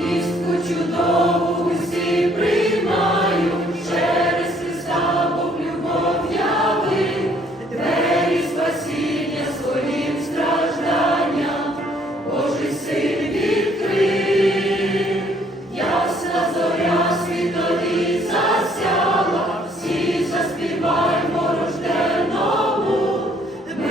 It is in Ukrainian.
Вістку чудову.